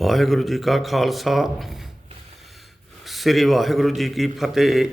ਵਾਹਿਗੁਰੂ ਜੀ ਕਾ ਖਾਲਸਾ। ਸ੍ਰੀ ਵਾਹਿਗੁਰੂ ਜੀ ਕੀ ਫਤਿਹ।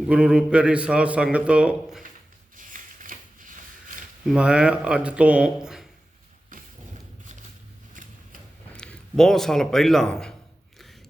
ਗੁਰੂ ਰੂਪੇਰੀ ਸਾਧ ਸੰਗਤ, ਮੈਂ ਅੱਜ ਤੋਂ ਬਹੁਤ ਸਾਲ ਪਹਿਲਾਂ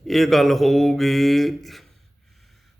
ਇਹ ਗੱਲ ਹੋਊਗੀ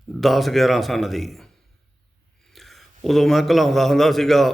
10 11 ਸਨ ਦੀ। ਉਦੋਂ ਮੈਂ ਘਲਾਉਂਦਾ ਹੁੰਦਾ ਸੀਗਾ,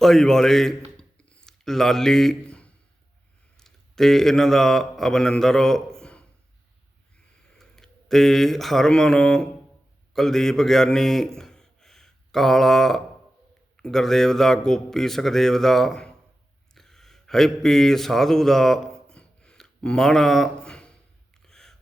ਭਾਈ ਵਾਲੇ ਲਾਲੀ ਤੇ ਇਹਨਾਂ ਦਾ ਅਬਨੰਦਰ ਤੇ ਹਰਮਨ, ਕੁਲਦੀਪ ਗਿਆਨੀ, ਕਾਲਾ, ਗੁਰਦੇਵ ਦਾ, ਗੋਪੀ ਸੁਖਦੇਵ ਦਾ, ਹੈਪੀ ਸਾਧੂ ਦਾ, ਮਾਣਾ,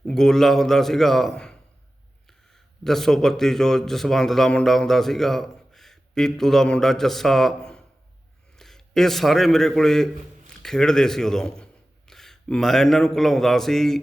ਗੋਲਾ ਹੁੰਦਾ ਸੀਗਾ ਜੱਸੋ ਪੱਤੀ ਚੋਂ ਜਸਵੰਤ ਦਾ ਮੁੰਡਾ ਹੁੰਦਾ ਸੀਗਾ, ਪੀਤੂ ਦਾ ਮੁੰਡਾ ਜੱਸਾ। ਇਹ ਸਾਰੇ ਮੇਰੇ ਕੋਲੇ ਖੇਡਦੇ ਸੀ ਉਦੋਂ। ਮੈਂ ਇਹਨਾਂ ਨੂੰ ਘਲਾਉਂਦਾ ਸੀ।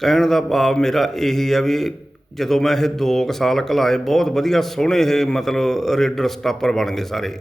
ਕਹਿਣ ਦਾ ਭਾਵ ਮੇਰਾ ਇਹੀ ਆ ਵੀ ਜਦੋਂ ਮੈਂ ਇਹ 2 ਸਾਲ ਘਲਾਏ, ਬਹੁਤ ਵਧੀਆ ਸੋਹਣੇ ਇਹ ਮਤਲਬ ਰੇਡਰ ਸਟਾਪਰ ਬਣ ਗਏ ਸਾਰੇ।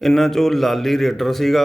ਇਹਨਾਂ ਚੋਂ ਲਾਲੀ ਰੇਡਰ ਸੀਗਾ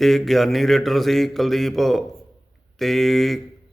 ਤੇ ਗਿਆਨੀ ਰੇਡਰ ਸੀ ਕੁਲਦੀਪ ਤੇ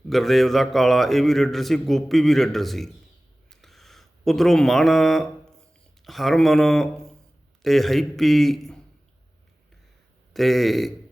ਗੁਰਦੇਵ ਦਾ ਕਾਲਾ, ਇਹ ਵੀ ਰੇਡਰ ਸੀ, ਗੋਪੀ ਵੀ ਰੇਡਰ ਸੀ। ਉਧਰੋਂ ਮਾਣਾ ਹਰਮਨ ਤੇ ਹੈਪੀ ਅਤੇ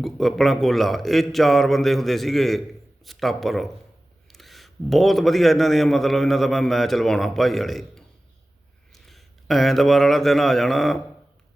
ਗ- ਆਪਣਾ ਗੋਲਾ, ਇਹ ਚਾਰ ਬੰਦੇ ਹੁੰਦੇ ਸੀਗੇ ਸਟਾਪਰ। ਬਹੁਤ ਵਧੀਆ ਇਹਨਾਂ ਦੀਆਂ, ਮਤਲਬ ਇਹਨਾਂ ਦਾ ਮੈਂ ਮੈਚ ਲਵਾਉਣਾ ਭਾਈ ਵਾਲੇ। ਐਤਵਾਰ ਵਾਲਾ ਦਿਨ ਆ ਜਾਣਾ,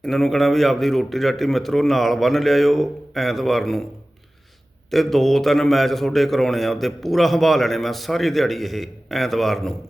ਇਹਨਾਂ ਨੂੰ ਕਹਣਾ ਵੀ ਆਪਦੀ ਰੋਟੀ ਰਾਟੀ ਮਿੱਤਰੋ ਨਾਲ ਬੰਨ ਲਿਆਇਓ ਐਤਵਾਰ ਨੂੰ। ਤੇ ਦੋ ਤਿੰਨ ਮੈਚ ਤੁਹਾਡੇ ਕਰਾਉਣੇ ਆ, ਉਹਦੇ ਪੂਰਾ ਹੰਭਾ ਲੈਣੇ ਮੈਂ ਸਾਰੀ ਦਿਹਾੜੀ ਇਹ ਐਤਵਾਰ ਨੂੰ।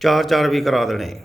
ਚਾਰ ਚਾਰ ਵੀ ਕਰਾ ਦੇਣੇ।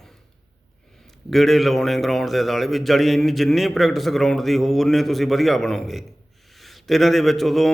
ਗੇੜੇ ਲਵਾਉਣੇ ਗਰਾਊਂਡ ਦੇ ਦਾਲੇ ਵੀ ਜੜੀ ਇੰਨੀ ਜਿੰਨੀ ਪ੍ਰੈਕਟਿਸ ਗਰਾਊਂਡ ਦੀ ਹੋਊ, ਉਨੇ ਤੁਸੀਂ ਵਧੀਆ ਬਣੋਗੇ। ਤੇ ਇਹਨਾਂ ਦੇ ਵਿੱਚ ਉਦੋਂ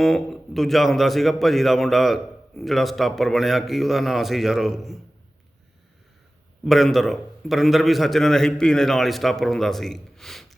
ਦੂਜਾ ਹੁੰਦਾ ਸੀਗਾ ਭਜੀ ਦਾ ਮੁੰਡਾ ਜਿਹੜਾ ਸਟਾਪਰ ਬਣਿਆ, ਕੀ ਉਹਦਾ ਨਾਂ ਸੀ ਯਾਰ? ਬਰਿੰਦਰ ਬਰਿੰਦਰ ਵੀ ਸੱਚ ਇਹਨਾਂ ਦਾ ਹੈਪੀ ਦੇ ਨਾਲ ਹੀ ਸਟਾਪਰ ਹੁੰਦਾ ਸੀ।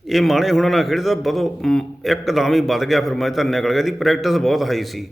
ਇਹ ਮਾਣੇ ਹੁਣਾਂ ਨਾਲ ਖੇਡਦਾ ਬਦੋ ਇੱਕਦਮ ਹੀ ਵੱਧ ਗਿਆ, ਫਿਰ ਮੈਂ ਤਾਂ ਨਿਕਲ ਗਿਆ। ਦੀ ਪ੍ਰੈਕਟਿਸ ਬਹੁਤ ਹਾਈ ਸੀ।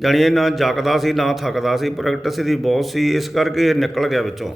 ਜਾਣੀ ਇਹ ਨਾ ਜਗਦਾ ਸੀ, ਨਾ ਥੱਕਦਾ ਸੀ ਪ੍ਰੈਕਟਿਸ ਇਹਦੀ ਬਹੁਤ ਸੀ, ਇਸ ਕਰਕੇ ਇਹ ਨਿਕਲ ਗਿਆ ਵਿੱਚੋਂ।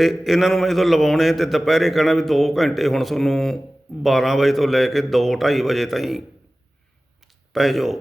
ਤੇ ਇਹਨਾਂ ਨੂੰ ਮੈਂ ਜਦੋਂ ਲਵਾਉਣੇ ਤੇ ਦੁਪਹਿਰੇ ਕਹਿਣਾ ਵੀ 2 ਘੰਟੇ ਹੁਣ ਤੁਹਾਨੂੰ 12 ਵਜੇ ਤੋਂ ਲੈ ਕੇ 2:30 ਵਜੇ ਤਾਈਂ ਪੈ ਜਾਓ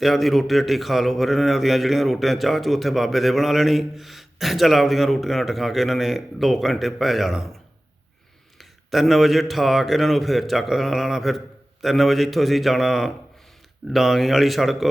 ਤੇ ਆਪਦੀ ਰੋਟੀ ਰੋਟੀ ਖਾ ਲਓ। ਫਿਰ ਇਹਨਾਂ ਨੇ ਆਪਦੀਆਂ ਜਿਹੜੀਆਂ ਰੋਟੀਆਂ ਚਾਹ ਚੂ ਉੱਥੇ ਬਾਬੇ ਦੇ ਬਣਾ ਲੈਣੀ। ਚਲ ਆਪਦੀਆਂ ਰੋਟੀਆਂ ਟਖਾ ਕੇ ਇਹਨਾਂ ਨੇ 2 ਘੰਟੇ ਪੈ ਜਾਣਾ। 3 ਵਜੇ ਠਾ ਕੇ ਇਹਨਾਂ ਨੂੰ ਫਿਰ ਚੱਕ ਦੇਣਾ ਲਾਣਾ ਫਿਰ 3 ਵਜੇ ਇੱਥੋਂ ਅਸੀਂ ਜਾਣਾ ਡਾਂਗੇ ਵਾਲੀ ਸੜਕ।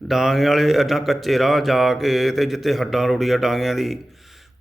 ਡਾਂਗੇ ਵਾਲੇ ਅੱਡਾ ਕੱਚੇ ਰਾਹ ਜਾ ਕੇ ਤੇ ਜਿੱਥੇ ਹੱਡਾਂ ਰੋੜੀਆਂ ਡਾਂਗਿਆਂ ਦੀ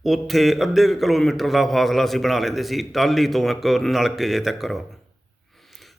ਉੱਥੇ ਅੱਧੇ ਕੁ ਕਿਲੋਮੀਟਰ ਦਾ ਫਾਸਲਾ ਅਸੀਂ ਬਣਾ ਲੈਂਦੇ ਸੀ ਟਾਲੀ ਤੋਂ ਇੱਕ ਨਲਕੇ ਜੇ ਤੱਕ।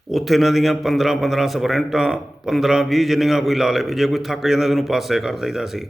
ਉੱਥੇ ਇਹਨਾਂ ਦੀਆਂ 15 15 ਸਪਰਿੰਟਾਂ 15 20 ਜਿੰਨੀਆਂ ਕੋਈ ਲਾ ਲੇ ਜੇ ਕੋਈ ਥੱਕ ਜਾਂਦਾ ਉਹਨੂੰ ਪਾਸੇ ਕਰ ਦਈਦਾ ਸੀ।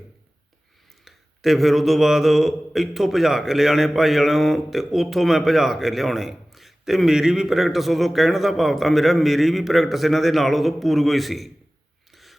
ਤੇ ਫਿਰ ਉਦੋਂ ਬਾਅਦ ਇੱਥੋਂ ਭਜਾ ਕੇ ਲਿਆਣੇ ਭਾਈ ਵਾਲਿਆਂ ਤੇ ਉੱਥੋਂ ਮੈਂ ਭਜਾ ਕੇ ਲਿਆਉਣੇ। ਤੇ ਮੇਰੀ ਵੀ ਪ੍ਰੈਕਟਿਸ ਉਦੋਂ ਕਹਿਣ ਦਾ ਭਾਵ ਤਾਂ ਮੇਰਾ, ਮੇਰੀ ਵੀ ਪ੍ਰੈਕਟਿਸ ਇਹਨਾਂ ਦੇ ਨਾਲ ਉਦੋਂ ਪੂਰੀ ਹੀ ਸੀ।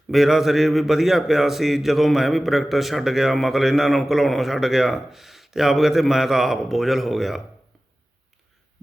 ਮੇਰਾ ਸਰੀਰ ਵੀ ਵਧੀਆ ਪਿਆ ਸੀ, ਜਦੋਂ ਮੈਂ ਵੀ ਪ੍ਰੈਕਟਿਸ ਛੱਡ ਗਿਆ, ਮਤਲਬ ਇਹਨਾਂ ਨੂੰ ਘਲਾਉਣੋਂ ਛੱਡ ਗਿਆ ਤੇ ਆਪ ਗਏ ਤੇ ਮੈਂ ਤਾਂ ਆਪ ਬੋਝਲ ਹੋ ਗਿਆ।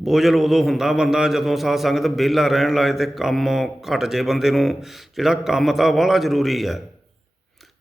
ਬੋਝਲ ਉਦੋਂ ਹੁੰਦਾ ਬੰਦਾ ਜਦੋਂ ਸਾਧ ਸੰਗਤ ਵਿਹਲਾ ਰਹਿਣ ਲੱਗੇ ਤੇ ਕੰਮ ਘਟ ਜੇ ਬੰਦੇ ਨੂੰ, ਜਿਹੜਾ ਕੰਮ ਤਾਂ ਬਾਹਲਾ ਜ਼ਰੂਰੀ ਹੈ।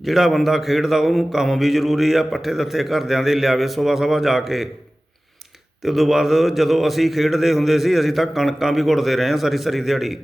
ਜਿਹੜਾ ਬੰਦਾ ਖੇਡਦਾ ਉਹਨੂੰ ਕੰਮ ਵੀ ਜ਼ਰੂਰੀ ਆ, ਪੱਠੇ ਦੱਥੇ ਘਰਦਿਆਂ ਦੇ ਲਿਆਵੇ ਸਵੇਰ ਸਵੇਰ ਜਾ ਕੇ। ਤੇ ਉਦੋਂ ਬਾਅਦ ਜਦੋਂ ਅਸੀਂ ਖੇਡਦੇ ਹੁੰਦੇ ਸੀ, ਅਸੀਂ ਤਾਂ ਕਣਕਾਂ ਵੀ ਘੁੱਟਦੇ ਰਹੇ ਹਾਂ ਸਾਰੀ ਸਾਰੀ ਦਿਹਾੜੀ।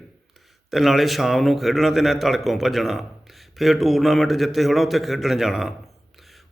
ਤੇ ਨਾਲੇ ਸ਼ਾਮ ਨੂੰ ਖੇਡਣਾ ਤੇ ਨਾਲੇ ਤੜਕੋਂ ਭੱਜਣਾ। ਫਿਰ ਟੂਰਨਾਮੈਂਟ ਜਿੱਤੇ ਹੋਣਾ, ਉੱਥੇ ਖੇਡਣ ਜਾਣਾ।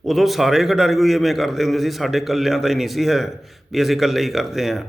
ਉਦੋਂ ਸਾਰੇ ਖਿਡਾਰੀ ਕੋਈ ਐਵੇਂ ਕਰਦੇ ਹੁੰਦੇ ਸੀ, ਸਾਡੇ ਕੱਲਿਆਂ ਤਾਂ ਹੀ ਨਹੀਂ ਸੀ ਹੈ, ਵੀ ਅਸੀਂ ਇਕੱਲੇ ਹੀ ਕਰਦੇ ਆਂ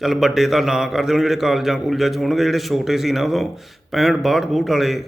ਚੱਲ ਵੱਡੇ ਤਾਂ ਨਾ ਕਰਦੇ, ਹੁਣ ਜਿਹੜੇ ਕਾਲਜਾਂ ਕੂਲਜਾਂ 'ਚ ਹੋਣਗੇ, ਜਿਹੜੇ ਛੋਟੇ ਸੀ ਨਾ ਉਦੋਂ 65 62 ਬੂਟ ਵਾਲੇ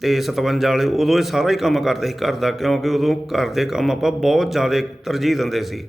ਤੇ 57 ਵਾਲੇ, ਉਦੋਂ ਇਹ ਸਾਰਾ ਹੀ ਕੰਮ ਕਰਦੇ ਸੀ ਘਰ ਦਾ, ਕਿਉਂਕਿ ਉਦੋਂ ਘਰ ਦੇ ਕੰਮ ਆਪਾਂ ਬਹੁਤ ਜ਼ਿਆਦਾ ਤਰਜੀਹ ਦਿੰਦੇ ਸੀ।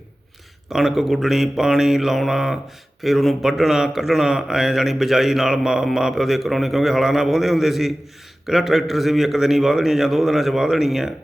ਕਣਕ ਗੁੱਡਣੀ, ਪਾਣੀ ਲਾਉਣਾ, ਫਿਰ ਉਹਨੂੰ ਵੱਢਣਾ, ਕੱਢਣਾ, ਐ ਜਾਣੀ ਬਿਜਾਈ ਨਾਲ ਮਾਂ ਮਾਂ ਪਿਓ ਦੇ ਕਰਾਉਣੇ ਕਿਉਂਕਿ ਹਲਾਂ ਨਾਲ ਵਾਹੁੰਦੇ ਹੁੰਦੇ ਸੀ। ਕਿਹੜਾ ਟਰੈਕਟਰ ਸੀ ਵੀ ਇੱਕ ਦਿਨ ਹੀ ਵਾਹ ਦੇਣੀ ਜਾਂ ਦੋ ਦਿਨਾਂ 'ਚ ਵਾਹ ਦੇਣੀ ਹੈ।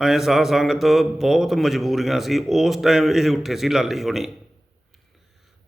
ਐ ਸਾਹ ਸੰਗਤ ਬਹੁਤ ਮਜਬੂਰੀਆਂ ਸੀ, ਉਸ ਟਾਈਮ ਇਹ ਉੱਠੇ ਸੀ ਲਾਲੀ ਹੋਣੀ।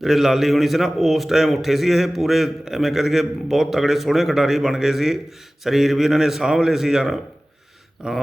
ਜਿਹੜੇ ਲਾਲੀ ਹੋਣੀ ਸੀ ਨਾ, ਉਸ ਟਾਈਮ ਉੱਠੇ ਸੀ, ਇਹ ਪੂਰੇ ਐਵੇਂ ਕਹਿ ਦਈਏ ਬਹੁਤ ਤਗੜੇ ਸੋਹਣੇ ਖਿਡਾਰੀ ਬਣ ਗਏ ਸੀ, ਸਰੀਰ ਵੀ ਇਹਨਾਂ ਨੇ ਸਾਂਭ ਲਏ ਸੀ ਯਾਰ।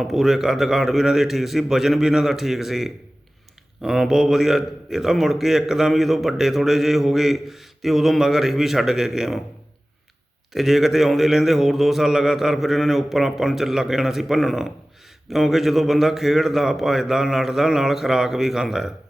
ਪੂਰੇ ਕੱਦ ਕਾਠ ਵੀ ਇਹਨਾਂ ਦੇ ਠੀਕ ਸੀ, ਵਜਨ ਵੀ ਇਹਨਾਂ ਦਾ ਠੀਕ ਸੀ। ਬਹੁਤ ਵਧੀਆ, ਇਹ ਤਾਂ ਮੁੜ ਕੇ ਇੱਕਦਮ ਹੀ ਜਦੋਂ ਵੱਡੇ ਥੋੜੇ ਜਿਹੇ ਹੋ ਗਏ, ਤੇ ਉਦੋਂ ਮਗਰ ਇਹ ਵੀ ਛੱਡ ਕੇ ਗਏ ਤੇ ਜੇ ਕਿਤੇ ਆਉਂਦੇ ਲੈਂਦੇ ਹੋਰ 2 ਸਾਲ ਲਗਾਤਾਰ ਫਿਰ ਇਹਨਾਂ ਨੇ ਉੱਪਰ ਆਪਾਂ ਨੂੰ ਚੱਲ ਲੱਗ ਜਾਣਾ ਸੀ ਭੰਨਣਾ। ਕਿਉਂਕਿ ਜਦੋਂ ਬੰਦਾ ਖੇਡਦਾ, ਭੱਜਦਾ, ਨੱਠਦਾ, ਨਾਲ ਖੁਰਾਕ ਵੀ ਖਾਂਦਾ ਹੈ।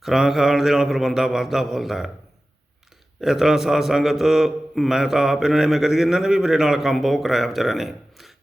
ਖੁਰਾਕ ਖਾਣ ਦੇ ਨਾਲ ਫਿਰ ਬੰਦਾ ਵੱਧਦਾ ਫੁੱਲਦਾ ਹੈ। ਇਸ ਤਰ੍ਹਾਂ ਸਾਧ ਸੰਗਤ, ਮੈਂ ਤਾਂ ਆਪ ਇਹਨਾਂ ਨੇ, ਮੈਂ ਕਦੀ ਇਹਨਾਂ ਨੇ ਵੀ ਮੇਰੇ ਨਾਲ ਕੰਮ ਬਹੁਤ ਕਰਾਇਆ ਵਿਚਾਰਿਆਂ ਨੇ।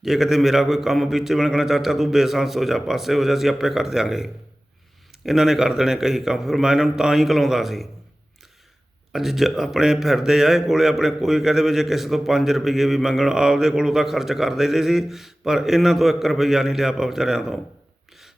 ਜੇ ਕਿਤੇ ਮੇਰਾ ਕੋਈ ਕੰਮ ਵਿੱਚ ਬਣ ਕਹਣਾ ਚਾਚਾ ਤੂੰ ਬੇਸਾਂਸ ਹੋ ਜਾ, ਪਾਸੇ ਹੋ ਜਾ, ਅਸੀਂ ਆਪੇ ਕਰ ਦਿਆਂਗੇ। ਇਹਨਾਂ ਨੇ ਕਰ ਦੇਣੇ ਕਈ ਕੰਮ, ਫਿਰ ਮੈਂ ਇਹਨਾਂ ਨੂੰ ਤਾਂ ਹੀ ਕਲਾਉਂਦਾ ਸੀ। ਅੱਜ ਜ- ਆਪਣੇ ਫਿਰਦੇ ਆ, ਇਹ ਕੋਲੇ ਆਪਣੇ ਕੋਈ ਕਹਦੇ ਵੀ ਜੇ ਕਿਸੇ ਤੋਂ 5 ਰੁਪਏ ਵੀ ਮੰਗਣ, ਆਪਦੇ ਕੋਲੋਂ ਤਾਂ ਖਰਚ ਕਰ ਦਿੰਦੇ ਸੀ, ਪਰ ਇਹਨਾਂ ਤੋਂ 1 ਰੁਪਈਆ ਨਹੀਂ ਲਿਆ ਆਪਾਂ ਵਿਚਾਰਿਆਂ ਤੋਂ।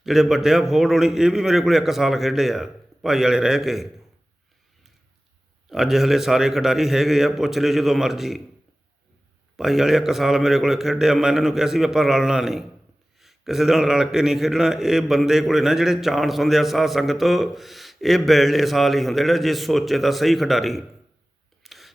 ਜਿਹੜੇ ਵੱਡੇ ਆ ਫੋਰਡ ਹੋਣੀ, ਇਹ ਵੀ ਮੇਰੇ ਕੋਲ 1 ਸਾਲ ਖੇਡੇ ਆ, ਭਾਈ ਵਾਲੇ ਰਹਿ ਕੇ। ਅੱਜ ਹਲੇ ਸਾਰੇ ਖਿਡਾਰੀ ਹੈਗੇ ਆ, ਪੁੱਛ ਲਿਓ ਜਦੋਂ ਮਰਜ਼ੀ। ਭਾਈ ਵਾਲੇ 1 ਸਾਲ ਮੇਰੇ ਕੋਲੇ ਖੇਡੇ ਆ, ਮੈਂ ਇਹਨਾਂ ਨੂੰ ਕਿਹਾ ਸੀ ਵੀ ਆਪਾਂ ਰਲਣਾ ਨਹੀਂ। ਕਿਸੇ ਦੇ ਨਾਲ ਰਲ ਕੇ ਨਹੀਂ ਖੇਡਣਾ, ਇਹ ਬੰਦੇ ਕੋਲੇ ਨਾ ਜਿਹੜੇ ਚਾਂਸ ਹੁੰਦੇ ਆ, ਸਾਧ ਸੰਗਤ ਇਹ ਬੈਲੇ ਸਾਲ ਹੀ ਹੁੰਦੇ ਜਿਹੜਾ ਜੇ ਸੋਚੇ ਤਾਂ ਸਹੀ ਖਿਡਾਰੀ।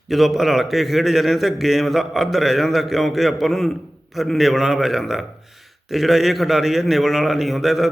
ਜਦੋਂ ਆਪਾਂ ਰਲ ਕੇ ਖੇਡ ਜਾਂਦੇ ਹਾਂ ਤੇ ਗੇਮ ਦਾ ਅੱਧ ਰਹਿ ਜਾਂਦਾ ਕਿਉਂਕਿ ਆਪਾਂ ਨੂੰ ਫਿਰ ਨਿਭਣਾ ਪੈ ਜਾਂਦਾ। ਤੇ ਜਿਹੜਾ ਇਹ ਖਿਡਾਰੀ ਹੈ ਨਿਭਣ ਵਾਲਾ ਨਹੀਂ ਹੁੰਦਾ, ਇਹ ਤਾਂ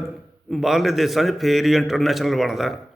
ਬਾਹਰਲੇ ਦੇਸ਼ਾਂ 'ਚ ਫੇਰ ਹੀ ਇੰਟਰਨੈਸ਼ਨਲ ਬਣਦਾ।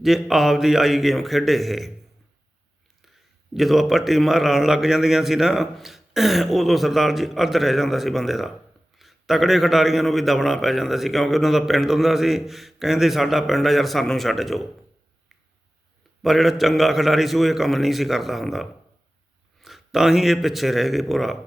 ਜੇ ਆਪਦੀ ਆਈ ਗੇਮ ਖੇਡੇ ਇਹ। ਜਦੋਂ ਆਪਾਂ ਟੀਮਾਂ ਰਲਣ ਲੱਗ ਜਾਂਦੀਆਂ ਸੀ ਨਾ, ਉਦੋਂ ਸਰਦਾਰ ਜੀ ਅੱਧ ਰਹਿ ਜਾਂਦਾ ਸੀ ਬੰਦੇ ਦਾ। ਤਕੜੇ ਖਿਡਾਰੀਆਂ ਨੂੰ ਵੀ ਦਬਣਾ ਪੈ ਜਾਂਦਾ ਸੀ ਕਿਉਂਕਿ ਉਹਨਾਂ ਦਾ ਪਿੰਡ ਹੁੰਦਾ ਸੀ, ਕਹਿੰਦੇ ਸਾਡਾ ਪਿੰਡ ਆ ਯਾਰ ਸਾਨੂੰ ਛੱਡ ਜਾਓ। ਪਰ ਜਿਹੜਾ ਚੰਗਾ ਖਿਡਾਰੀ ਸੀ ਉਹ ਇਹ ਕੰਮ ਨਹੀਂ ਸੀ ਕਰਦਾ ਹੁੰਦਾ। ਤਾਂ ਹੀ ਇਹ ਪਿੱਛੇ ਰਹਿ ਗਏ ਪੂਰਾ।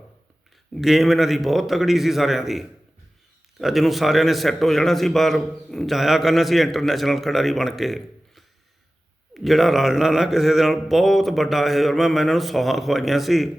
ਗੇਮ ਇਹਨਾਂ ਦੀ ਬਹੁਤ ਤਕੜੀ ਸੀ ਸਾਰਿਆਂ ਦੀ। ਅੱਜ ਨੂੰ ਸਾਰਿਆਂ ਨੇ ਸੈੱਟ ਹੋ ਜਾਣਾ ਸੀ, ਬਾਹਰ ਜਾਇਆ ਕਰਨਾ ਸੀ ਇੰਟਰਨੈਸ਼ਨਲ ਖਿਡਾਰੀ ਬਣ ਕੇ। ਜਿਹੜਾ ਰਲਣਾ ਨਾ ਕਿਸੇ ਦੇ ਨਾਲ ਬਹੁਤ ਵੱਡਾ ਇਹ ਔਰ ਮੈਂ ਮੈਂ ਇਹਨਾਂ ਨੂੰ ਸੌਹਾਂ ਖਵਾਈਆਂ ਸੀ।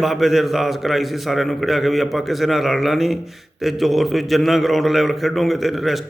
ਬਾਬੇ ਦੇ ਅਰਦਾਸ ਕਰਾਈ ਸੀ, ਸਾਰਿਆਂ ਨੂੰ ਕਿਹਾ ਕਿ ਵੀ ਆਪਾਂ ਕਿਸੇ ਨਾਲ ਰਲਣਾ ਨਹੀਂ ਤੇ ਜੋ ਹੋਰ ਤੁਸੀਂ ਜਿੰਨਾ ਗਰਾਊਂਡ ਲੈਵਲ ਖੇਡੋਗੇ ਤੇ ਰੈਸਟ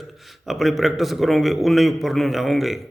ਆਪਣੀ ਪ੍ਰੈਕਟਿਸ ਕਰੋਗੇ, ਉਨਾ ਹੀ ਉੱਪਰ ਨੂੰ ਜਾਓਗੇ।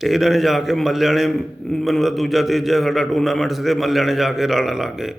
ਤੇ ਇਹਨਾਂ ਨੇ ਜਾ ਕੇ ਮੱਲਿਆਂ ਨੇ, ਮੈਨੂੰ ਤਾਂ ਦੂਜਾ, ਤੀਜਾ ਸਾਡਾ ਟੂਰਨਾਮੈਂਟ ਸੀ ਤੇ ਮੱਲਿਆਂ ਨੇ ਜਾ ਕੇ ਰਲਣ ਲੱਗ ਗਏ।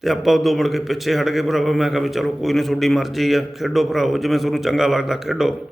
ਤੇ ਆਪਾਂ ਉਦੋਂ ਮੁੜ ਕੇ ਪਿੱਛੇ ਹਟ ਗਏ ਭਰਾਵਾ, ਮੈਂ ਕਿਹਾ ਵੀ ਚਲੋ ਕੋਈ ਨਹੀਂ ਤੁਹਾਡੀ ਮਰਜ਼ੀ ਆ, ਖੇਡੋ ਭਰਾਵੋ, ਜਿਵੇਂ ਤੁਹਾਨੂੰ ਚੰਗਾ ਲੱਗਦਾ ਖੇਡੋ।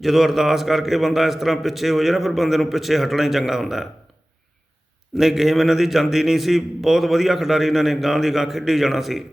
ਜਦੋਂ ਅਰਦਾਸ ਕਰਕੇ ਬੰਦਾ ਇਸ ਤਰ੍ਹਾਂ ਪਿੱਛੇ ਹੋ ਜਾਏ ਨਾ, ਫਿਰ ਬੰਦੇ ਨੂੰ ਪਿੱਛੇ ਹਟਣਾ ਹੀ ਚੰਗਾ ਹੁੰਦਾ। ਹੈ। ਨਹੀਂ ਗੇਮ ਇਹਨਾਂ ਦੀ ਜਾਂਦੀ ਨਹੀਂ ਸੀ। ਬਹੁਤ ਵਧੀਆ ਖਿਡਾਰੀ ਇਹਨਾਂ ਨੇ ਗਾਂ ਦੀ ਗਾਂ ਖੇਡੀ ਜਾਣਾ ਸੀ।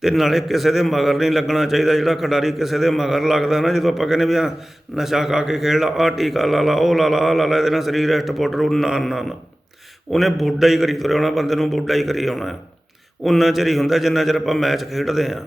ਤੇ ਨਾਲੇ ਕਿਸੇ ਦੇ ਮਗਰ ਨਹੀਂ ਲੱਗਣਾ ਚਾਹੀਦਾ। ਜਿਹੜਾ ਖਿਡਾਰੀ ਕਿਸੇ ਦੇ ਮਗਰ ਲੱਗਦਾ ਨਾ, ਜਦੋਂ ਆਪਾਂ ਕਹਿੰਦੇ ਵੀ ਆ ਨਸ਼ਾ ਖਾ ਕੇ ਖੇਡ ਲਾ ਆ ਟੀਕਾ ਲਾ ਲਾ, ਉਹ ਲਾ ਲਾ, ਆਹ ਲਾ ਲਾ, ਇਹਦੇ ਨਾਲ ਸਰੀਰ ਰੈਸਟ ਪਾਊਡਰ ਨਾ ਨਾ ਨਾ। ਉਹਨੇ ਬੁੱਢਾ ਹੀ ਕਰੀ ਤੁਰਿਆ ਆਉਣਾ ਬੰਦੇ ਨੂੰ ਬੁੱਢਾ ਹੀ ਕਰੀ ਆਉਣਾ ਉਨਾ ਚਿਰ ਹੀ ਹੁੰਦਾ ਜਿੰਨਾ ਚਿਰ ਆਪਾਂ ਮੈਚ ਖੇਡਦੇ ਆ।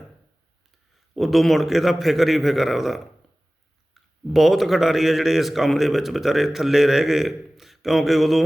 ਉਦੋਂ ਮੁੜ ਕੇ ਤਾਂ ਫਿਕਰ ਹੀ ਫਿਕਰ ਆ ਉਹਦਾ। ਬਹੁਤ ਖਿਡਾਰੀ ਆ ਜਿਹੜੇ ਇਸ ਕੰਮ ਦੇ ਵਿੱਚ ਵਿਚਾਰੇ ਥੱਲੇ ਰਹਿ ਗਏ, ਕਿਉਂਕਿ ਉਦੋਂ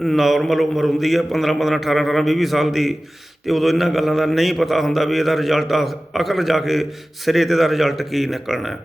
ਨਾਰਮਲ ਉਮਰ ਹੁੰਦੀ ਆ 15 15 18 18 20 ਸਾਲ ਦੀ, ਤੇ ਉਦੋਂ ਇਹਨਾਂ ਗੱਲਾਂ ਦਾ ਨਹੀਂ ਪਤਾ ਹੁੰਦਾ ਵੀ ਇਹਦਾ ਰਿਜ਼ਲਟ ਅਕਲ ਜਾ ਕੇ ਸਿਰੇ ਤੇ ਦਾ ਰਿਜ਼ਲਟ ਕੀ ਨਿਕਲਣਾ।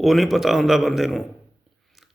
ਉਹ ਨਹੀਂ ਪਤਾ ਹੁੰਦਾ ਬੰਦੇ ਨੂੰ।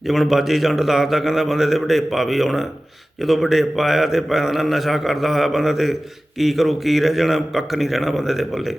ਜਿਵੇਂ ਬਾਜੀ ਜੰਡ ਦੱਸਦਾ ਕਹਿੰਦਾ ਬੰਦੇ ਤੇ ਵਡੇਪਾ ਵੀ ਆਉਣਾ, ਜਦੋਂ ਵਡੇਪਾ ਆਇਆ ਤੇ ਪੈਸਾ ਨਾਲ ਨਸ਼ਾ ਕਰਦਾ ਹੋਇਆ ਬੰਦਾ ਤੇ ਕੀ ਕਰੂ, ਕੀ ਰਹਿ ਜਾਣਾ, ਕੱਖ ਨਹੀਂ ਰਹਿਣਾ ਬੰਦੇ ਦੇ ਪੱਲੇ।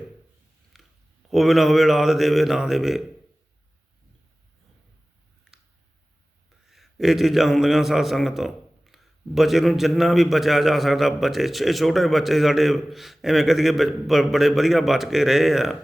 ਹੋਵੇ ਨਾ ਹੋਵੇ, ਔਲਾਦ ਦੇਵੇ, ਨਾ ਦੇਵੇ। ਇਹ ਚੀਜ਼ਾਂ ਹੁੰਦੀਆਂ ਸਾਧ ਸੰਗਤ ਤੋਂ। ਬੱਚੇ ਨੂੰ ਜਿੰਨਾ ਵੀ ਬਚਿਆ ਜਾ ਸਕਦਾ, ਬੱਚੇ, ਛੇ ਛੋਟੇ ਬੱਚੇ ਸਾਡੇ ਐਵੇਂ ਕਹਦੀਏ ਬ- ਬ- ਬੜੇ ਵਧੀਆ ਬਚ ਕੇ ਰਹੇ ਆ।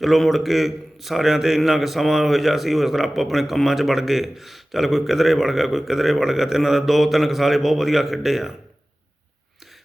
ਚਲੋ ਮੁੜ ਕੇ ਸਾਰਿਆਂ ਤੇ ਇੰਨਾ ਕੁ ਸਮਾਂ ਹੋ ਜਾ ਸੀ, ਉਸ ਤਰ੍ਹਾਂ ਆਪੋ ਆਪਣੇ ਕੰਮਾਂ 'ਚ ਵੜ ਗਏ। ਚੱਲ ਕੋਈ ਕਿਧਰੇ ਵੜ ਗਿਆ, ਕੋਈ ਕਿਧਰੇ ਵੜ ਗਿਆ ਤੇ ਇਹਨਾਂ ਦਾ ਦੋ ਤਿੰਨ ਕੁ ਸਾਲੇ ਬਹੁਤ ਵਧੀਆ ਖੇਡੇ ਆ।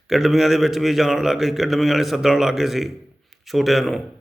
ਅਕੈਡਮੀਆਂ ਦੇ ਵਿੱਚ ਵੀ ਜਾਣ ਲੱਗ ਗਏ ਅਕੈਡਮੀਆਂ ਵਾਲੇ ਸੱਦਣ ਲੱਗ ਗਏ ਸੀ ਛੋਟਿਆਂ ਨੂੰ।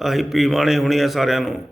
ਆਹੀ ਪੀਵਾਣੇ ਹੋਣੀ ਆ ਸਾਰਿਆਂ ਨੂੰ।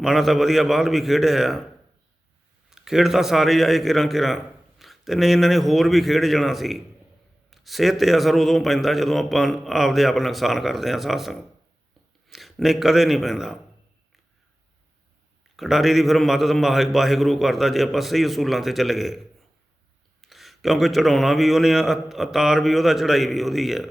ਮਾਣਾ ਤਾਂ ਵਧੀਆ ਬਾਹਰ ਵੀ ਖੇਡਿਆ ਆ। ਖੇਡ ਤਾਂ ਸਾਰੇ ਆਏ ਕਿਰਾਂ ਕਿਰਾਂ ਤੇ ਨਹੀਂ ਇਹਨਾਂ ਨੇ ਹੋਰ ਵੀ ਖੇਡ ਜਾਣਾ ਸੀ। ਸਿਹਤ ਤੇ ਅਸਰ ਉਦੋਂ ਪੈਂਦਾ ਜਦੋਂ ਆਪਾਂ ਆਪਦੇ ਆਪ ਨੁਕਸਾਨ ਕਰਦੇ ਹਾਂ ਸਾਧ ਸੰਗਤ। ਨਹੀਂ ਕਦੇ ਨਹੀਂ ਪੈਂਦਾ। ਖਿਡਾਰੀ ਦੀ ਫਿਰ ਮਦਦ ਮਾਹ- ਵਾਹਿਗੁਰੂ ਕਰਦਾ ਜੇ ਆਪਾਂ ਸਹੀ ਅਸੂਲਾਂ ਤੇ ਚੱਲ ਗਏ। ਕਿਉਂਕਿ ਚੜਾਉਣਾ ਵੀ ਉਹਨੇ ਆ, ਅਤਾਰ ਵੀ ਉਹਦਾ ਚੜਾਈ ਵੀ ਉਹਦੀ ਹੈ।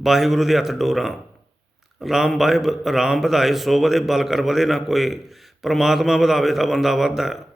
ਵਾਹਿਗੁਰੂ ਦੇ ਹੱਥ ਡੋਰਾਂ। ਰਾਮ ਬਾਏ ਰਾਮ ਵਧਾਏ ਸੋ ਵਧੇ ਬਲ ਕਰ ਵਧੇ ਨਾ ਕੋਈ। ਪਰਮਾਤਮਾ ਵਧਾਵੇ ਤਾਂ ਬੰਦਾ ਵੱਧਦਾ।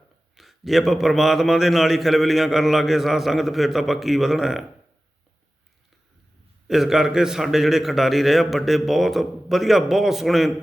ਜੇ ਆਪਾਂ ਪਰਮਾਤਮਾ ਦੇ ਨਾਲ ਹੀ ਖਿਲਵਿਲੀਆਂ ਕਰਨ ਲੱਗੇ ਸਾਧ ਸੰਗਤ, ਫਿਰ ਤਾਂ ਆਪਾਂ ਕੀ ਵਧਣਾ ਹੈ? ਇਸ ਕਰਕੇ ਸਾਡੇ ਜਿਹੜੇ ਖਿਡਾਰੀ ਰਹੇ ਆ, ਵੱਡੇ ਬਹੁਤ, ਵਧੀਆ, ਬਹੁਤ ਸੋਹਣੇ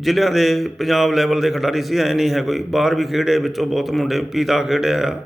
ਜ਼ਿਲ੍ਹਿਆਂ ਦੇ ਪੰਜਾਬ ਲੈਵਲ ਦੇ ਖਿਡਾਰੀ ਸੀ, ਐ ਨਹੀਂ ਹੈ ਕੋਈ। ਬਾਹਰ ਵੀ ਖੇਡੇ, ਵਿੱਚੋਂ ਬਹੁਤ ਮੁੰਡੇ ਪੀਤਾ ਖੇਡਿਆ ਆ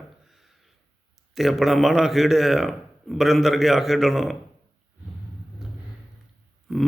ਤੇ ਆਪਣਾ ਮਾਣਾ ਖੇਡਿਆ ਆ ਬਰਿੰਦਰ ਗਿਆ ਖੇਡਣ।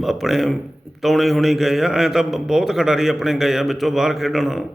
ਆਪਣੇ ਟੌਣੇ ਹੁਣੀ ਗਏ ਆ, ਐ ਤਾਂ ਬ- ਬਹੁਤ ਖਿਡਾਰੀ ਆਪਣੇ ਗਏ ਆ ਵਿੱਚੋਂ ਬਾਹਰ ਖੇਡਣ।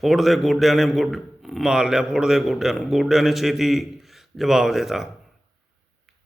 ਫੋੜ ਦੇ ਗੋਡਿਆਂ ਨੇ ਗੁੱਡ ਮਾਰ ਲਿਆ, ਫੋੜ ਦੇ ਗੋਡਿਆਂ ਨੂੰ। ਗੋਡਿਆਂ ਨੇ ਛੇਤੀ ਜਵਾਬ ਦਿੱਤਾ।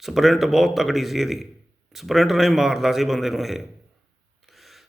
ਸਪ੍ਰਿੰਟ ਬਹੁਤ ਤਕੜੀ ਸੀ ਇਹਦੀ। ਸਪ੍ਰਿੰਟ ਨਹੀਂ ਮਾਰਦਾ ਸੀ ਬੰਦੇ ਨੂੰ ਇਹ।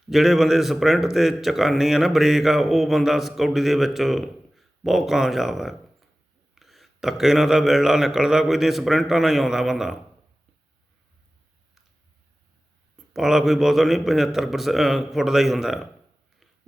ਜਿਹੜੇ ਬੰਦੇ ਸਪ੍ਰਿੰਟ ਤੇ ਚਕਾਨੀ ਆ ਨਾ, ਬ੍ਰੇਕ ਆ, ਉਹ ਬੰਦਾ ਕੌਡੀ ਦੇ ਵਿੱਚ ਬਹੁਤ ਕਾਮਯਾਬ ਹੈ ਧੱਕੇ ਨਾਲ ਤਾਂ ਵੇਲਾ ਨਿਕਲਦਾ, ਕੋਈ ਨਹੀਂ ਸਪ੍ਰਿੰਟਾਂ ਨਾਲ ਹੀ ਆਉਂਦਾ ਬੰਦਾ। ਪਾਲਾ ਕੋਈ ਬਹੁਤਾ ਨਹੀਂ 75% ਫੁੱਟ ਦਾ ਹੀ ਹੁੰਦਾ।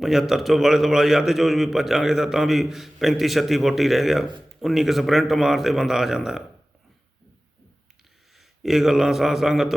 75 ਚੋਂ ਵਾਲੇ ਤੋਂ ਵਾਲਾ ਯਾਦ ਚੋਂ ਵੀ ਭੱਜਾਂਗੇ ਤਾਂ ਤਾਂ ਵੀ 35 36 ਫੁੱਟ ਹੀ ਰਹਿ ਗਿਆ। 19 ਕੁ ਸਪ੍ਰਿੰਟ ਮਾਰ ਤੇ ਬੰਦਾ ਆ ਜਾਂਦਾ। ਇਹ ਗੱਲਾਂ ਸਾਧ ਸੰਗਤ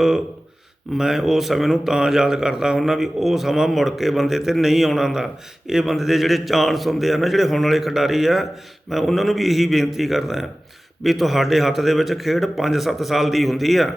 ਮੈਂ ਉਹ ਸਮੇਂ ਨੂੰ ਤਾਂ ਯਾਦ ਕਰਦਾ ਹੁੰਦਾ ਵੀ ਉਹ ਸਮਾਂ ਮੁੜ ਕੇ ਬੰਦੇ ਤੇ ਨਹੀਂ ਆਉਣਾ ਦਾ ਇਹ ਬੰਦੇ ਦੇ ਜਿਹੜੇ ਚਾਂਸ ਹੁੰਦੇ ਆ ਨਾ, ਜਿਹੜੇ ਹੁਣ ਵਾਲੇ ਖਿਡਾਰੀ ਆ, ਮੈਂ ਉਹਨਾਂ ਨੂੰ ਵੀ ਇਹੀ ਬੇਨਤੀ ਕਰਦਾ ਵੀ ਤੁਹਾਡੇ ਹੱਥ ਦੇ ਵਿੱਚ ਖੇਡ 5-7 ਸਾਲ ਦੀ ਹੁੰਦੀ ਆ।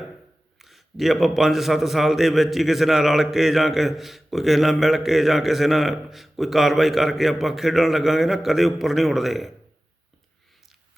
ਜੇ ਆਪਾਂ 5-7 ਸਾਲ ਦੇ ਵਿੱਚ ਹੀ ਕਿਸੇ ਨਾਲ ਰਲ ਕੇ ਜਾਂ ਕਿ ਕੋਈ ਕਿਸੇ ਨਾਲ ਮਿਲ ਕੇ ਜਾਂ ਕਿਸੇ ਨਾਲ ਕੋਈ ਕਾਰਵਾਈ ਕਰਕੇ ਆਪਾਂ ਖੇਡਣ ਲੱਗਾਂਗੇ ਨਾ, ਕਦੇ ਉੱਪਰ ਨਹੀਂ ਉੱਠਦੇ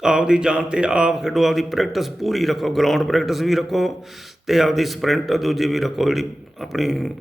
ਆਪਦੀ ਜਾਨ ਤੇ ਆਪ ਖੇਡੋ, ਆਪਦੀ ਪ੍ਰੈਕਟਿਸ ਪੂਰੀ ਰੱਖੋ ਗਰਾਊਂਡ ਪ੍ਰੈਕਟਿਸ ਵੀ ਰੱਖੋ ਤੇ ਆਪਦੀ ਸਪ੍ਰਿੰਟ ਦੂਜੀ ਵੀ ਰੱਖੋ, ਜਿਹੜੀ ਆਪਣੀ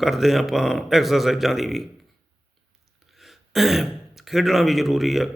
ਕਰਦੇ ਹਾਂ ਆਪਾਂ ਐਕਸਰਸਾਈਜ਼ਾਂ ਦੀ ਵੀ। ਖੇਡਣਾ ਵੀ ਜ਼ਰੂਰੀ ਆ।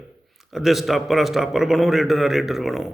ਅੱਧੇ ਸਟਾਪਰ ਆ ਸਟਾਪਰ ਬਣੋ, ਰੇਡਰ ਆ, ਰੇਡਰ ਬਣੋ।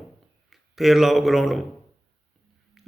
ਫੇਰ ਲਾਓ ਗਰਾਊਂਡ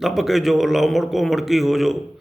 ਦੱਬ ਕੇ ਜੋਰ ਲਾਓ ਮੁੜਕੋ ਮੁੜਕੀ ਹੋ ਜੋ।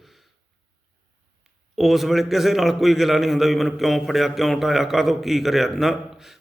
ਉਸ ਵੇਲੇ ਕਿਸੇ ਨਾਲ ਕੋਈ ਗਿਲਾ ਨਹੀਂ ਹੁੰਦਾ ਵੀ ਮੈਨੂੰ ਕਿਉਂ ਫੜਿਆ, ਕਿਉਂ ਟਾਇਆ ਕਾਹਤੋਂ ਕੀ ਕਰਿਆ। ਨਾ,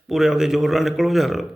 ਪੂਰੇ ਆਪਦੇ ਜ਼ੋਰ ਨਾਲ ਨਿਕਲੋ ਯਾਰ।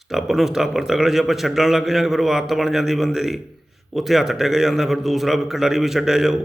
ਸਟਾਪਰ ਨੂੰ ਸਟਾਪਰ ਤਕੜੇ ਜੇ ਆਪਾਂ ਛੱਡਣ ਲੱਗ ਜਾਂਗੇ, ਫਿਰ ਉਹ ਆਦਤ ਬਣ ਜਾਂਦੀ ਬੰਦੇ ਦੀ। ਉੱਥੇ ਹੱਥ ਟਿਕ ਜਾਂਦਾ, ਫਿਰ ਦੂਸਰਾ ਵੀ ਖਿਡਾਰੀ ਵੀ ਛੱਡਿਆ ਜਾਊ।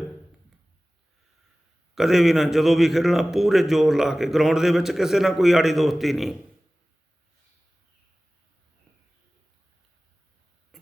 ਕਦੇ ਵੀ ਨਾ, ਜਦੋਂ ਵੀ ਖੇਡਣਾ, ਪੂਰੇ ਜ਼ੋਰ ਲਾ ਕੇ, ਗਰਾਊਂਡ ਦੇ ਵਿੱਚ ਕਿਸੇ ਨਾਲ ਕੋਈ ਆੜੀ ਦੋਸਤੀ ਨਹੀਂ।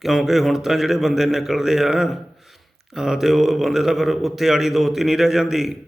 ਕਿਉਂਕਿ ਹੁਣ ਤਾਂ ਜਿਹੜੇ ਬੰਦੇ ਨਿਕਲਦੇ ਆ ਆ ਤੇ ਉਹ ਬੰਦੇ ਤਾਂ ਫਿਰ ਉੱਥੇ ਆੜੀ ਦੋਸਤੀ ਨਹੀਂ ਰਹਿ ਜਾਂਦੀ।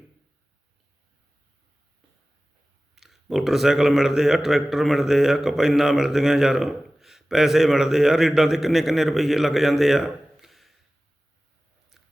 ਮੋਟਰਸਾਈਕਲ ਮਿਲਦੇ ਆ, ਟਰੈਕਟਰ ਮਿਲਦੇ ਆ ਕਪੈਨਾ ਮਿਲਦੀਆਂ ਯਾਰ, ਪੈਸੇ ਮਿਲਦੇ ਆ, ਰੇਡਾਂ ਤੇ ਕਿੰਨੇ ਕਿੰਨੇ ਰੁਪਈਏ ਲੱਗ ਜਾਂਦੇ ਆ।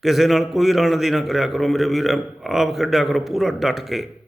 ਕਿਸੇ ਨਾਲ ਕੋਈ ਰਣ ਦੀ ਨਾ ਕਰਿਆ ਕਰੋ ਮੇਰੇ ਵੀਰ, ਆਪ ਖੇਡਿਆ ਕਰੋ ਪੂਰਾ ਡਟ ਕੇ।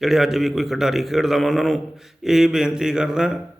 ਜਿਹੜੇ ਅੱਜ ਵੀ ਕੋਈ ਖਿਡਾਰੀ ਖੇਡਦਾ ਮੈਂ ਉਹਨਾਂ ਨੂੰ ਇਹੀ ਬੇਨਤੀ ਕਰਦਾ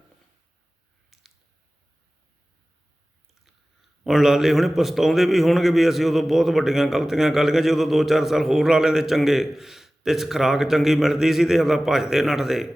ਹੁਣ ਲਾਲੇ ਹੁਣੇ ਪਛਤਾਉਂਦੇ ਵੀ ਹੋਣਗੇ ਵੀ ਅਸੀਂ ਉਦੋਂ ਬਹੁਤ ਵੱਡੀਆਂ ਗਲਤੀਆਂ ਕਰ ਲਈਆਂ, ਜੇ ਉਦੋਂ 2-4 ਸਾਲ ਹੋਰ ਲਾ ਲੈਂਦੇ ਚੰਗੇ, ਤੇ ਖੁਰਾਕ ਚੰਗੀ ਮਿਲਦੀ ਸੀ ਤੇ ਆਪਦਾ ਭੱਜਦੇ, ਨੱਠਦੇ।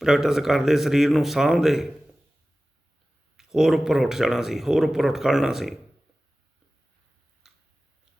ਪ੍ਰੈਕਟਿਸ ਕਰਦੇ, ਸਰੀਰ ਨੂੰ ਸਾਂਭਦੇ। ਹੋਰ ਉੱਪਰ ਉੱਠ ਜਾਣਾ ਸੀ, ਹੋਰ ਉੱਪਰ ਉੱਠ ਖੜਨਾ ਸੀ।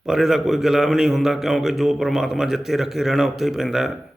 ਪਰ ਇਹਦਾ ਕੋਈ ਗੁਲਾਮ ਨਹੀਂ ਹੁੰਦਾ, ਕਿਉਂਕਿ ਜੋ ਪ੍ਰਮਾਤਮਾ ਜਿੱਥੇ ਰੱਖੇ ਰਹਿਣਾ, ਉੱਥੇ ਹੀ ਪੈਂਦਾ।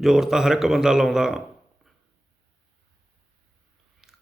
ਜ਼ੋਰ ਤਾਂ ਹਰ ਇੱਕ ਬੰਦਾ ਲਾਉਂਦਾ।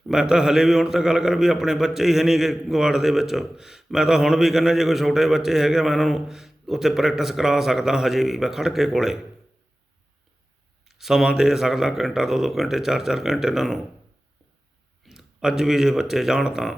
ਮੈਂ ਤਾਂ ਹਲੇ ਵੀ ਹੁਣ ਤਾਂ ਗੱਲ ਕਰ ਵੀ ਆਪਣੇ ਬੱਚੇ ਹੀ ਹੈ ਨਹੀਂ ਕਿ ਗਵਾੜ ਦੇ ਵਿੱਚ। ਮੈਂ ਤਾਂ ਹੁਣ ਵੀ ਕਹਿੰਦਾ ਜੇ ਕੋਈ ਛੋਟੇ ਬੱਚੇ ਹੈਗੇ ਮੈਂ ਇਹਨਾਂ ਨੂੰ ਉੱਥੇ ਪ੍ਰੈਕਟਿਸ ਕਰਾ ਸਕਦਾ ਹਜੇ ਵੀ, ਮੈਂ ਖੜ ਕੇ ਕੋਲੇ। ਸਮਾਂ ਦੇ ਸਕਦਾ ਘੰਟਾ, ਦੋ ਦੋ ਘੰਟੇ, ਚਾਰ ਚਾਰ ਘੰਟੇ ਇਹਨਾਂ ਨੂੰ। ਅੱਜ ਵੀ ਜੇ ਬੱਚੇ ਜਾਣ ਤਾਂ।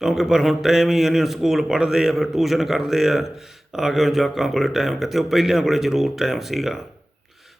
ਕਿਉਂਕਿ ਪਰ ਹੁਣ ਟਾਈਮ ਹੀ ਨਹੀਂ ਸਕੂਲ ਪੜ੍ਹਦੇ ਆ, ਫਿਰ ਟਿਊਸ਼ਨ ਕਰਦੇ ਆ। ਆ ਕੇ ਹੁਣ ਜਵਾਕਾਂ ਕੋਲੇ ਟਾਈਮ ਕਿੱਥੇ, ਉਹ ਪਹਿਲਿਆਂ ਕੋਲੇ ਜ਼ਰੂਰ ਟਾਈਮ ਸੀਗਾ।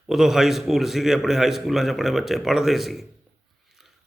ਉਦੋਂ ਹਾਈ ਸਕੂਲ ਸੀਗੇ, ਆਪਣੇ ਹਾਈ ਸਕੂਲਾਂ 'ਚ ਆਪਣੇ ਬੱਚੇ ਪੜ੍ਹਦੇ ਸੀ।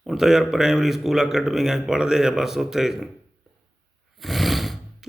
ਹੁਣ ਤਾਂ ਯਾਰ ਪ੍ਰਾਇਮਰੀ ਸਕੂਲ ਅਕੈਡਮੀਆਂ 'ਚ ਪੜ੍ਹਦੇ ਆ ਬਸ ਉੱਥੇ।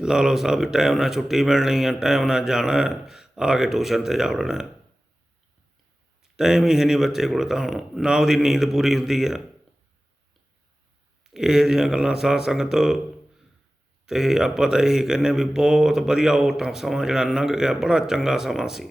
ਲਾ ਲਓ ਸਾਹਿਬ ਵੀ ਟਾਈਮ ਨਾਲ ਛੁੱਟੀ ਮਿਲਣੀ ਆ ਟਾਈਮ ਨਾਲ ਜਾਣਾ, ਆ ਕੇ ਟਿਊਸ਼ਨ ਤੇ ਜਾ ਵੜਨਾ। ਟਾਈਮ ਹੀ ਹੈ ਨਹੀਂ ਬੱਚੇ ਕੋਲ ਤਾਂ ਹੁਣ, ਨਾ ਉਹਦੀ ਨੀਂਦ ਪੂਰੀ ਹੁੰਦੀ ਆ। ਇਹ ਜਿਹੀਆਂ ਗੱਲਾਂ ਸਾਧ ਸੰਗਤ, ਤੇ ਆਪਾਂ ਤਾਂ ਇਹੀ ਕਹਿੰਨੇ ਵੀ ਬਹੁਤ ਵਧੀਆ ਉਹ ਟਾ- ਸਮਾਂ ਜਿਹੜਾ ਲੰਘ ਗਿਆ, ਬੜਾ ਚੰਗਾ ਸਮਾਂ ਸੀ।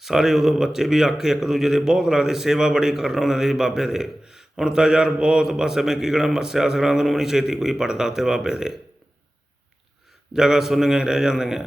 ਸਾਰੇ ਉਦੋਂ ਬੱਚੇ ਵੀ ਆਖੇ ਇੱਕ ਦੂਜੇ ਦੇ, ਬਹੁਤ ਲੱਗਦੇ, ਸੇਵਾ ਬੜੀ ਕਰਨ ਆਉਂਦੇ ਸੀ ਬਾਬੇ ਦੇ। ਹੁਣ ਤਾਂ ਯਾਰ ਬਹੁਤ ਬਸ ਐਵੇਂ ਕੀ ਕਹਣਾ ਮੱਸਿਆ ਸਰਾਂ ਨੂੰ ਵੀ ਨਹੀਂ ਛੇਤੀ ਕੋਈ ਪੜਦਾ ਉੱਤੇ ਬਾਬੇ ਦੇ। ਜਗ੍ਹਾ ਸੁੰਨੀਆਂ ਰਹਿ ਜਾਂਦੀਆਂ।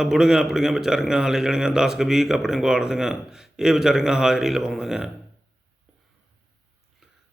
ਆ ਬੁੜੀਆਂ ਆਪਣੀਆਂ ਵਿਚਾਰੀਆਂ ਹਾਲੇ ਜਣੀਆਂ 10 ਕੁ 20 ਕੁ ਆਪਣੇ ਗਵਾੜਦੀਆਂ ਇਹ ਵਿਚਾਰੀਆਂ ਹਾਜ਼ਰੀ ਲਵਾਉਂਦੀਆਂ।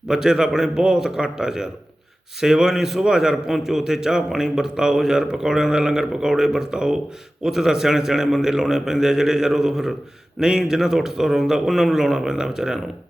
ਬੱਚੇ ਤਾਂ ਆਪਣੇ ਬਹੁਤ ਘੱਟ ਆ ਯਾਰ। ਸੇਵਾ ਨਹੀਂ, ਸੁਬਾਹ ਯਾਰ ਪਹੁੰਚੋ, ਉੱਥੇ ਚਾਹ ਪਾਣੀ ਵਰਤਾਓ ਯਾਰ, ਪਕੌੜਿਆਂ ਦਾ ਲੰਗਰ ਪਕੌੜੇ ਵਰਤਾਓ। ਉੱਥੇ ਤਾਂ ਸਿਆਣੇ ਸਿਆਣੇ ਬੰਦੇ ਲਾਉਣੇ ਪੈਂਦੇ ਆ, ਜਿਹੜੇ ਯਾਰ ਉਦੋਂ ਫਿਰ ਨਹੀਂ ਜਿਨ੍ਹਾਂ ਤੋਂ ਉੱਠ ਤੋਂ ਰੋਂਦਾ, ਉਹਨਾਂ ਨੂੰ ਲਾਉਣਾ ਪੈਂਦਾ ਵਿਚਾਰਿਆਂ ਨੂੰ।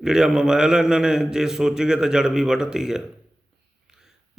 ਜਿਹੜਾ ਆ ਮੋਬਾਈਲ ਆ ਇਹਨਾਂ ਨੇ, ਜੇ ਸੋਚੀਏ ਤਾਂ ਜੜ ਵੀ ਵੱਢਤੀ ਹੈ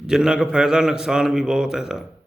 ਜਿੰਨਾ ਕੁ ਫਾਇਦਾ, ਨੁਕਸਾਨ ਵੀ ਬਹੁਤ ਹੈ ਇਹਦਾ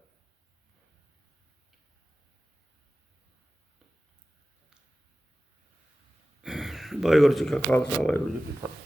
ਵਾਹਿਗੁਰੂ ਜੀ ਕਾ ਖਾਲਸਾ, ਵਾਹਿਗੁਰੂ ਜੀ ਕੀ ਫਤਿਹ।